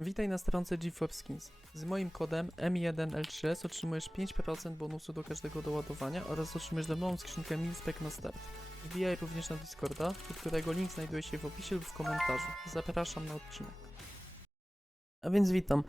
Witaj na stronce GeForce Skins. Z moim kodem M1L3S otrzymujesz 5% bonusu do każdego doładowania oraz otrzymujesz darmową skrzynkę Milspec na start. Wbijaj również na Discorda, do którego link znajduje się w opisie lub w komentarzu. Zapraszam na odcinek. A więc witam.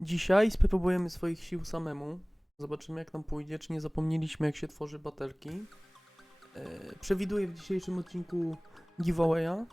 Dzisiaj spróbujemy swoich sił samemu. Zobaczymy jak nam pójdzie, czy nie zapomnieliśmy jak się tworzy batelki. Eee, przewiduję w dzisiejszym odcinku giveawaya.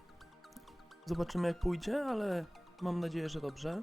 Zobaczymy jak pójdzie, ale Mam nadzieję, że dobrze.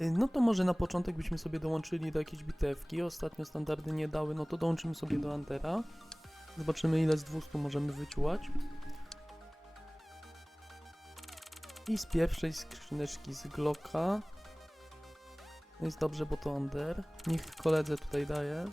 Y, No to może na początek byśmy sobie dołączyli do jakiejś bitewki. Ostatnio standardy nie dały, no to dołączymy sobie do Antera. Zobaczymy ile z 200 możemy wyciułać. I z pierwszej skrzyneczki z Glocka. No Jest dobrze, bo to Under. Niech koledze tutaj daje.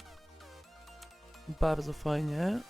Bardzo fajnie.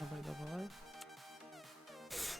Dawaj, dawaj.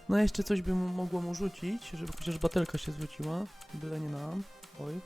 No jeszcze coś by mu mogło mu rzucić, żeby chociaż batelka się zwróciła. Byle nie nam. Oj.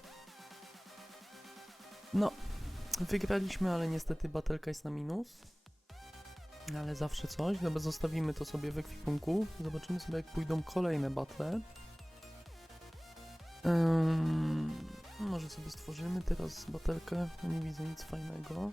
No. Wygraliśmy, ale niestety batelka jest na minus. Ale zawsze coś. Dobra, zostawimy to sobie w ekwipunku. Zobaczymy sobie jak pójdą kolejne battle. Ym, może sobie stworzymy teraz batelkę. No nie widzę nic fajnego.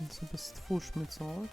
Więc sobie stwórzmy coś.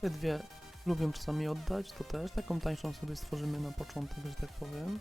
Te dwie lubią czasami oddać, to też taką tańszą sobie stworzymy na początek, że tak powiem.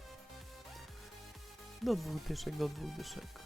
Do dwóch dyszek, do dwóch dyszek.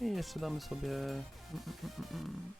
I jeszcze damy sobie... mm, mm, mm,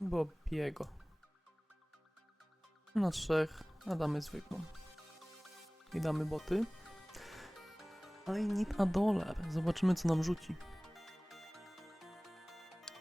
Bobiego. Na trzech, a damy zwykłą. I damy boty. I need a dollar. Zobaczymy co nam rzuci.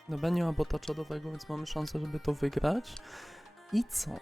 Dobra, nie ma bota czadowego, więc mamy szansę, żeby to wygrać. I co?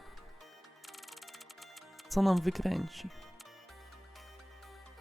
Co nam wykręci?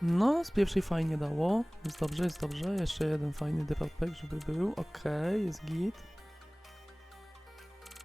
No, z pierwszej fajnie dało. Jest dobrze, jest dobrze. Jeszcze jeden fajny dropback, żeby był. Okej, jest git.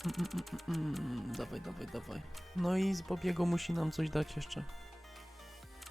Mm, mm, mm, mm, Dawaj, dawaj, dawaj. No i z Bobiego musi nam coś dać jeszcze.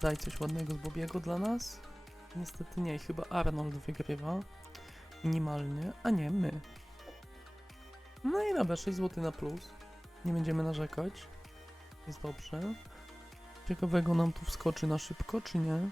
Daj coś ładnego z Bobiego dla nas. Niestety nie, chyba Arnold wygrywa. Minimalnie, a nie my. No i dobra, 6 zł na plus. Nie będziemy narzekać. Jest dobrze. Ciekawego nam tu wskoczy na szybko, czy nie?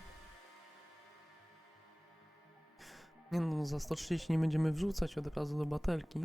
Nie no, za 130 nie będziemy wrzucać od razu do batelki.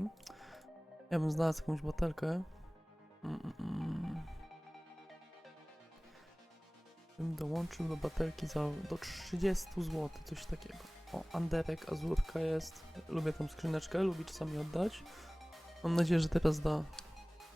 Ja bym znalazł jakąś batelkę. Mm, mm. Bym dołączył do batelki za do 30 zł, coś takiego. O, Anderek, Azurka jest. Lubię tą skrzyneczkę, lubi czasami oddać. Mam nadzieję, że teraz da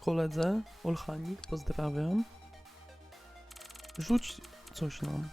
koledze Olchanik, pozdrawiam. Rzuć coś nam.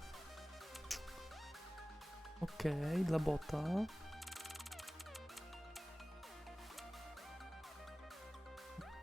Okej, dla bota.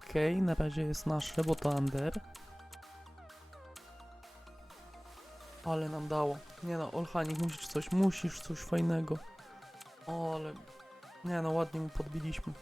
Okej, na razie jest nasze, bo to under. Ale nam dało. Nie no, Olchanik, musisz coś, musisz coś fajnego. O, ale... Nie no, ładnie mu podbiliśmy.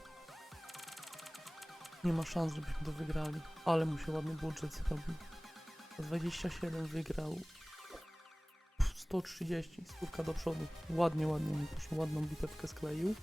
Nie ma szans, żebyśmy to wygrali. Ale mu się ładny budżet zrobił. Za 27 wygrał. Pff, 130, stówka do przodu. Ładnie, ładnie mi ładną bitewkę skleił.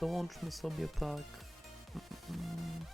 Dołączmy sobie tak. Mm,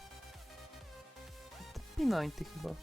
P90 chyba.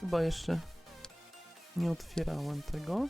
Chyba jeszcze nie otwierałem tego.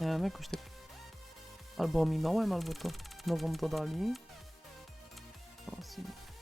Nie wiem, jakoś tak albo ominąłem, albo to nową dodali.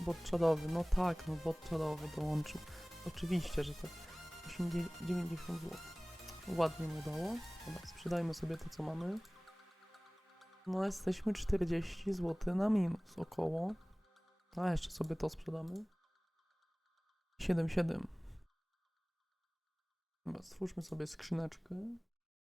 O, sim. Bot czadowy, no tak, no bot czadowy dołączył. Oczywiście, że tak. 80 90 zł. Ładnie mu dało. Dobra, sprzedajmy sobie to, co mamy. No, jesteśmy 40 zł na minus około. A, jeszcze sobie to sprzedamy. 7,7. Dobra, stwórzmy sobie skrzyneczkę.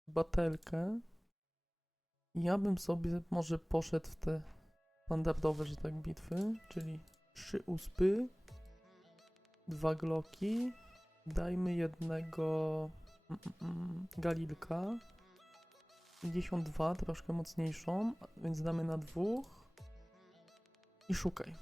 Batelkę. Ja bym sobie może poszedł w te standardowe, że tak, bitwy, czyli trzy uspy, dwa gloki, dajmy jednego mm, mm, mm, galilka, 52, troszkę mocniejszą, więc damy na dwóch i szukaj.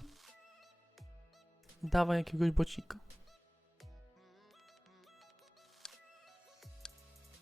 Dawaj jakiegoś bocika.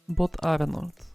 Bot Arnold.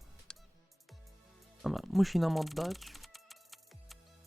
Dobra, musi nam oddać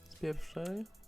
z pierwszej.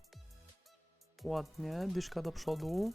Ładnie, dyszka do przodu.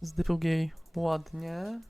Z drugiej ładnie.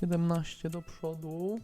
17 do przodu.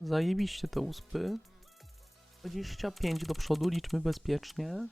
Zajebiście te uspy. 25 do przodu, liczmy bezpiecznie.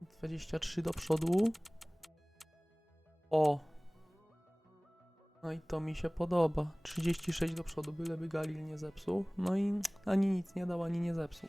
23 do przodu. O! No i to mi się podoba. 36 do przodu, byleby Galil nie zepsuł. No i ani nic nie dał, ani nie zepsuł.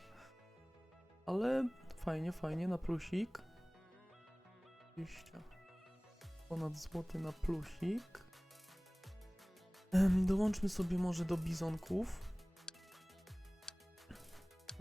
Ale fajnie, fajnie, na plusik. 20. Ponad złoty na plusik. Dołączmy sobie może do bizonków.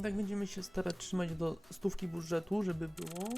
Tak będziemy się starać trzymać do stówki budżetu, żeby było.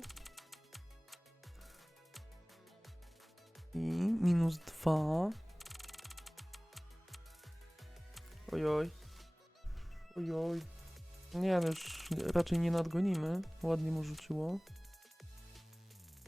I minus dwa. Ojoj. Ojoj. Nie, no już raczej nie nadgonimy. Ładnie mu rzuciło.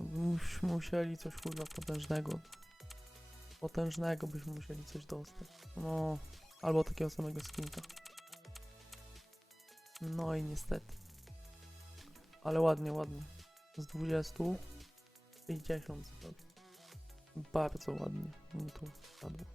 Byśmy musieli coś kurwa potężnego. Potężnego byśmy musieli coś dostać. No, albo takiego samego skinka. No i niestety. Ale ładnie, ładnie. Z 20 60 zrobił. Bardzo ładnie mi tu padło.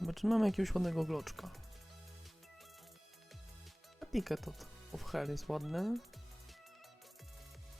Zobaczymy, mamy jakiegoś ładnego gloczka. Od of hair jest ładny.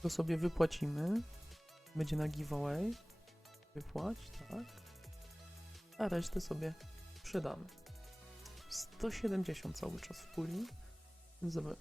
To sobie wypłacimy. Będzie na giveaway. Wypłać, tak. A resztę sobie przydamy. 170 cały czas w puli.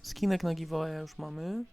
Skinek na giveawaya już mamy.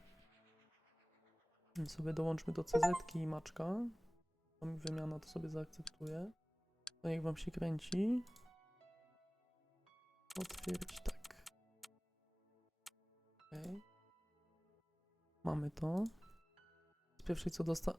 Więc sobie dołączmy do CZ i maczka. Tam wymiana to sobie zaakceptuję. To niech wam się kręci. Potwierdź tak. Okej. Mamy to. Z pierwszej co dosta...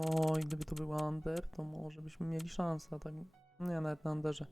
Oj, gdyby to był under, to może byśmy mieli szansę, tak... Nie, nawet na underze.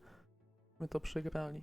My to przegrali.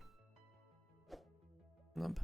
Dobra.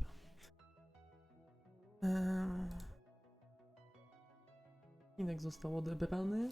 Eee... Inek został odebrany.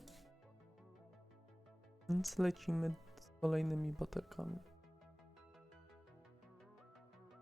Więc lecimy z kolejnymi baterkami.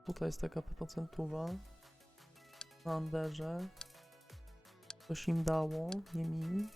Tutaj jest taka procentuwa. Na Anderze. Coś im dało, nie mi.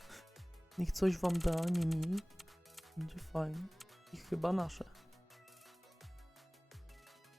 Niech coś wam da, nie mi. Będzie fajnie. I chyba nasze.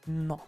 No.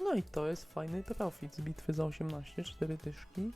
No i to jest fajny trafit z bitwy za 18, 4 tyszki.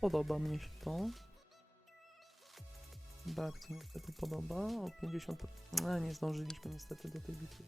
Podoba mnie się to. Bardzo mi się to podoba. O 50. No, nie zdążyliśmy niestety do tej bitwy.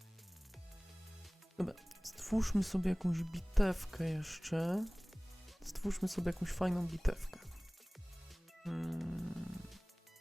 Dobra, stwórzmy sobie jakąś bitewkę jeszcze. Stwórzmy sobie jakąś fajną bitewkę. Hmm,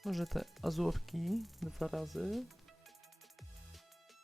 może te azurki dwa razy.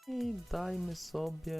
I dajmy sobie.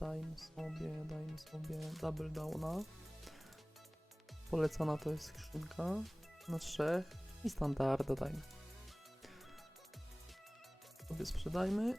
Dajmy sobie, dajmy sobie double downa. Polecana to jest skrzynka na trzech i standarda dajmy. Sobie sprzedajmy.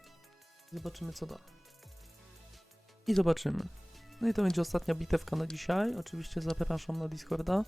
Zobaczymy co da. I zobaczymy. No i to będzie ostatnia bitewka na dzisiaj. Oczywiście zapraszam na Discorda.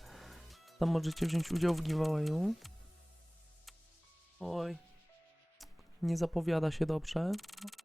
Tam możecie wziąć udział w giveawayu. Oj. Nie zapowiada się dobrze.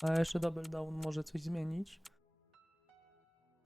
A jeszcze Double Down może coś zmienić.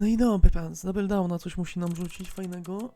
No i dobra, z Double Downa coś musi nam rzucić fajnego.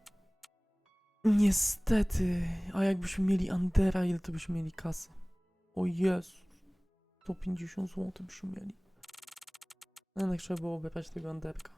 Niestety. A jakbyśmy mieli Andera, ile to byśmy mieli kasy? O Jezu. 150 zł byśmy mieli. No jednak trzeba było wybrać tego Anderka.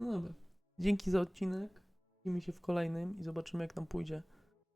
No dobra. Dzięki za odcinek. Widzimy się w kolejnym i zobaczymy jak nam pójdzie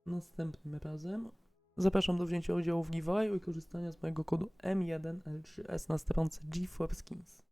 następnym razem. Zapraszam do wzięcia udziału w giveaway i korzystania z mojego kodu M1L3S na stronce G4Skins.